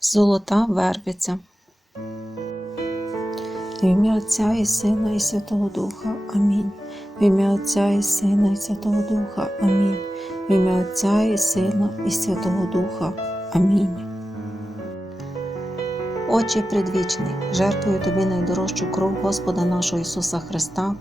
Золота вербиця. В ім'я Отця і Сина і Святого Духа. Амінь. В ім'я Отця і Сина і Святого Духа. Амінь. В ім'я Отця і Сина і Святого Духа. Амінь. Отче предвічний, жертвую тобі найдорожчу кров Господа нашого Ісуса Христа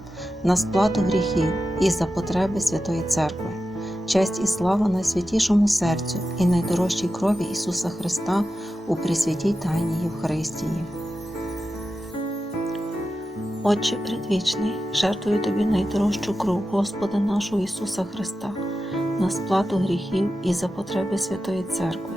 на сплату гріхів і за потреби Святої Церкви. Честь і слава найсвятішому серцю і найдорожчій крові Ісуса Христа у Пресвятій Тайні Євхаристії. Отче предвічний, жертвую тобі найдорожчу кров Господа нашого Ісуса Христа на сплату гріхів і за потреби Святої Церкви,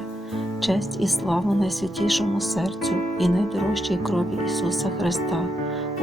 честь і славу найсвятішому серцю і найдорожчій крові Ісуса Христа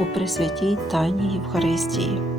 у Пресвятій Тайні Євхаристії.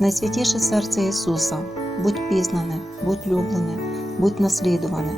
Найсвятіше серце Ісуса, будь пізнане, будь люблене, будь наслідуване.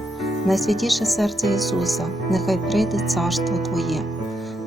Найсвятіше серце Ісуса, нехай прийде царство Твоє.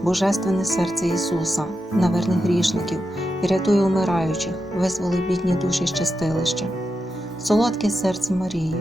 Божественне серце Ісуса, наверни грішників, рятуй умираючих, визволи бідні душі з чистилища. Солодке серце Марії,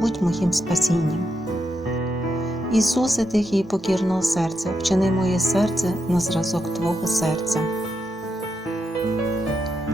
будь моїм спасінням. Ісусе тихий і покірного серця, вчини моє серце на зразок Твого серця.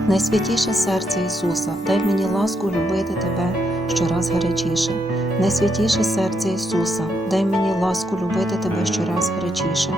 Найсвятіше серце Ісуса, дай мені ласку любити Тебе щораз гарячіше. Найсвятіше серце Ісуса, дай мені ласку любити Тебе щораз гарячіше.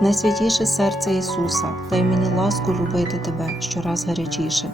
Найсвятіше серце Ісуса, дай мені ласку любити Тебе щораз гарячіше.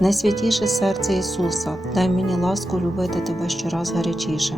Найсвятіше серце Ісуса, дай мені ласку любити Тебе щораз гарячіше.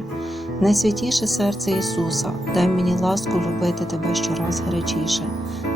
Найсвятіше серце Ісуса, дай мені ласку любити Тебе щораз гарячіше.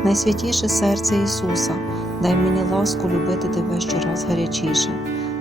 Найсвятіше серце Ісуса, дай мені ласку любити Тебе щораз гарячіше.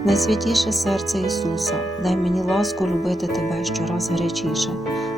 Найсвятіше серце Ісуса, дай мені ласку любити Тебе щораз гарячіше.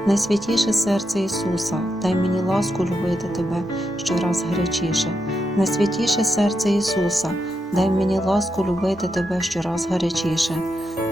Найсвятіше серце Ісуса, дай мені ласку любити Тебе щораз гарячіше. Найсвятіше серце Ісуса, дай мені ласку любити Тебе щораз гарячіше.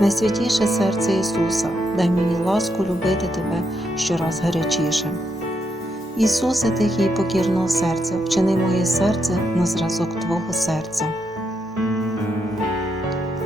Найсвятіше серце Ісуса, дай мені ласку любити Тебе щораз гарячіше. Ісусе тихий покірного серця, вчини моє серце на зразок Твого серця.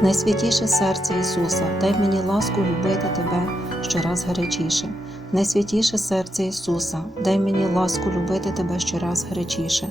Найсвятіше серце Ісуса, дай мені ласку любити Тебе щораз гарячіше. Найсвятіше серце Ісуса, дай мені ласку любити Тебе щораз гарячіше.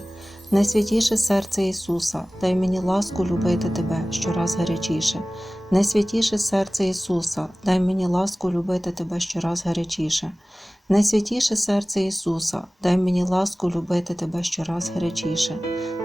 Найсвятіше серце Ісуса, дай мені ласку любити Тебе щораз гарячіше. Найсвятіше серце Ісуса, дай мені ласку любити Тебе щораз гарячіше. Найсвятіше серце Ісуса, дай мені ласку любити Тебе щораз гарячіше.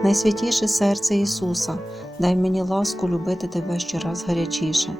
Найсвятіше серце Ісуса, дай мені ласку любити Тебе щораз гарячіше.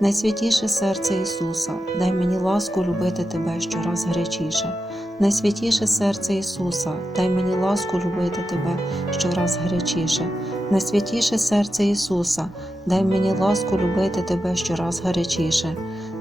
Найсвятіше серце Ісуса, дай мені ласку любити Тебе щораз гарячіше. Найсвятіше серце Ісуса, дай мені ласку любити Тебе щораз гарячіше. Найсвятіше серце Ісуса, дай мені ласку любити Тебе щораз гарячіше.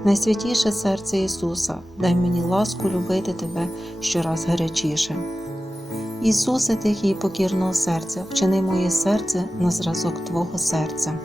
Найсвятіше серце Ісуса, дай мені ласку любити Тебе щораз гарячіше. Ісусе тихий і покірного серця, вчини моє серце на зразок Твого серця.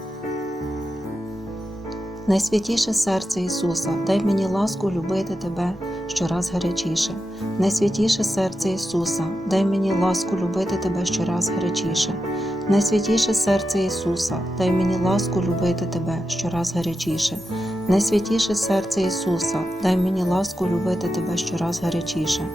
Найсвятіше серце Ісуса, дай мені ласку любити Тебе щораз гарячіше. Найсвятіше серце Ісуса, дай мені ласку любити Тебе щораз гарячіше. Найсвятіше серце Ісуса, дай мені ласку любити Тебе щораз гарячіше. Найсвятіше серце Ісуса, дай мені ласку любити Тебе щораз гарячіше.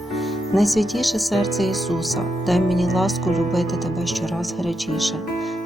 Найсвятіше серце Ісуса, дай мені ласку любити Тебе щораз гарячіше.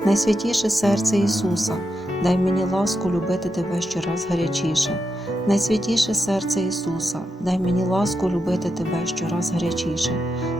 Найсвятіше серце Ісуса, дай мені ласку любити Тебе щораз гарячіше. Найсвятіше серце Ісуса, дай мені ласку любити Тебе щораз гарячіше.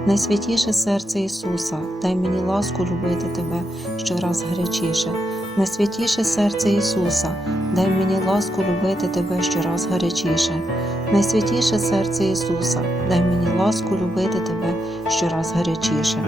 Найсвятіше серце Ісуса, дай мені ласку любити Тебе щораз гарячіше. Найсвятіше серце Ісуса, дай мені ласку любити Тебе щораз гарячіше. Найсвятіше серце Ісуса, дай мені ласку любити Тебе щораз гарячіше.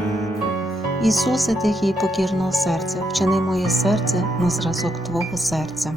Ісусе тихий покірного серця, вчини моє серце на зразок Твого серця.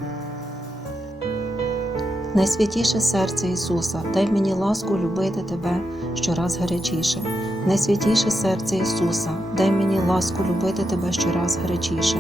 Найсвятіше серце Ісуса, дай мені ласку любити Тебе щораз гарячіше. Найсвятіше серце Ісуса, дай мені ласку любити Тебе щораз гарячіше.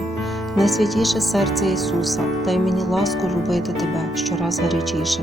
Найсвятіше серце Ісуса, дай мені ласку любити Тебе щораз гарячіше.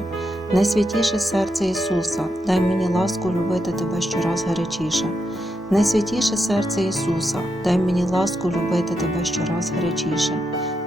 Найсвятіше серце Ісуса, дай мені ласку любити Тебе щораз гарячіше. Найсвятіше серце Ісуса, дай мені ласку любити Тебе щораз гарячіше.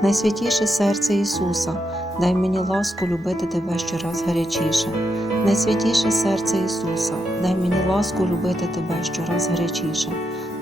Найсвятіше серце Ісуса, дай мені ласку любити Тебе щораз гарячіше. Найсвятіше серце Ісуса, дай мені ласку любити Тебе щораз гарячіше.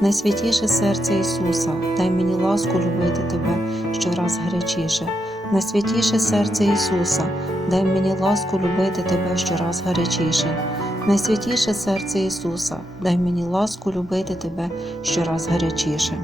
Найсвятіше серце Ісуса, дай мені ласку любити Тебе щораз гарячіше. Найсвятіше серце Ісуса, дай мені ласку любити Тебе щораз гарячіше. Найсвятіше серце Ісуса, дай мені ласку любити Тебе щораз гарячіше.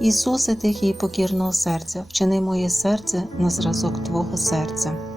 Ісусе, тихий і покірного серця, вчини моє серце на зразок Твого серця.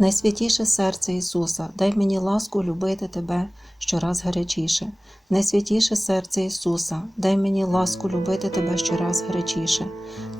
Найсвятіше серце Ісуса, дай мені ласку любити Тебе щораз гарячіше. Найсвятіше серце Ісуса, дай мені ласку любити Тебе щораз гарячіше.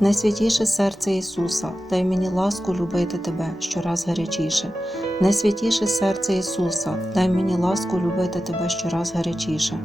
Найсвятіше серце Ісуса, дай мені ласку любити Тебе щораз гарячіше. Найсвятіше серце Ісуса, дай мені ласку любити Тебе щораз гарячіше.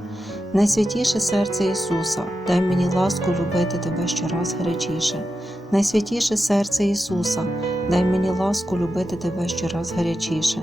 Найсвятіше серце Ісуса, дай мені ласку любити Тебе щораз гарячіше. Найсвятіше серце Ісуса, дай мені ласку любити Тебе щораз гарячіше.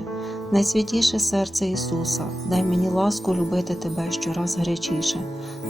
Найсвятіше серце Ісуса, дай мені ласку любити Тебе щораз гарячіше.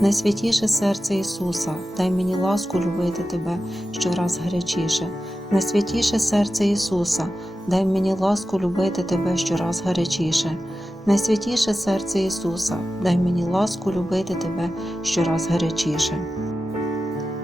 Найсвятіше серце Ісуса, дай мені ласку любити Тебе щораз гарячіше. Найсвятіше серце Ісуса, дай мені ласку любити Тебе щораз гарячіше. Найсвятіше серце Ісуса, дай мені ласку любити Тебе щораз гарячіше.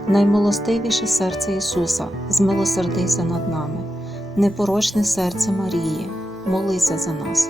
Наймилостивіше серце Ісуса, змилосердися над нами, непорочне серце Марії, молися за нас.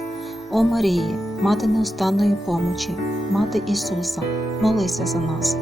О Марії, мати неустанної помочі, мати Ісуса, молися за нас.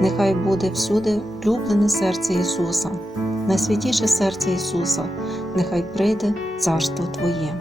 Нехай буде всюди влюблене серце Ісуса, найсвятіше серце Ісуса, нехай прийде царство Твоє.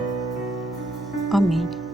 Амінь.